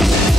Yes.